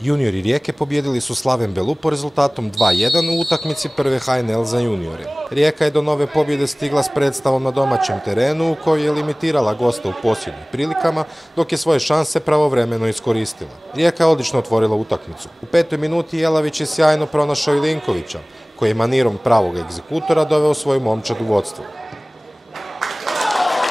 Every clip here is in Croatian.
Juniori Rijeke pobjedili su Slaven Belu po rezultatom 2-1 u utakmici prve HNL za juniore. Rijeka je do nove pobjede stigla s predstavom na domaćem terenu u kojoj je limitirala gosta u posljednim prilikama, dok je svoje šanse pravovremeno iskoristila. Rijeka je odlično otvorila utakmicu. U petoj minuti Jelavić je sjajno pronašao i Linkovića, koji je manirom pravog egzekutora doveo svoju momčad u vodstvo.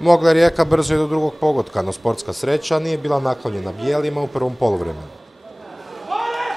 Mogla je Rijeka brzo i do drugog pogotka, no sportska sreća nije bila naklonjena bijelima u prvom poluvremenu.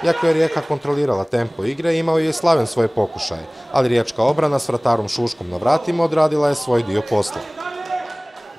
Iako je Rijeka kontrolirala tempo igre, imao je i Slaven svoje pokušaje, ali riječka obrana s vratarom Šuškom na vratima odradila je svoj dio posla.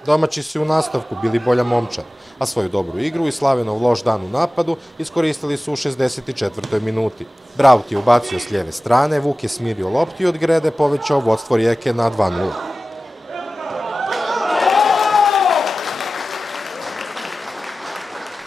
Domaći su u nastavku bili bolja momčad, a svoju dobru igru i Slavenov loš dan u napadu iskoristili su u 64. minuti. Braut je ubacio s lijeve strane, Vuk je smirio lopti od grede povećao vodstvo Rijeke na 2-0.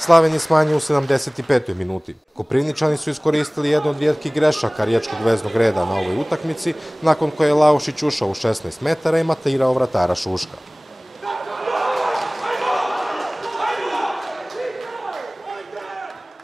Slaven je smanjio u 75. minuti. Koprivničani su iskoristili jednu od rijetkih grešaka riječkog veznog reda na ovoj utakmici, nakon koje je Laušić ušao u 16 metara i matirao vratara Šuška.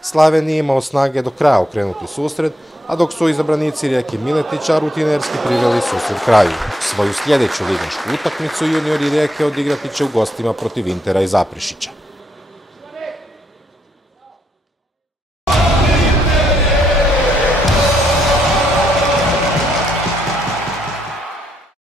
Slaven nije imao snage do kraja okrenuti susred, a dok su izabranici Rijeki Miletića rutinerski priveli susred kraju. Svoju sljedeću ligašku utakmicu juniori Rijeke odigrati će u gostima protiv Intera i Zaprišića.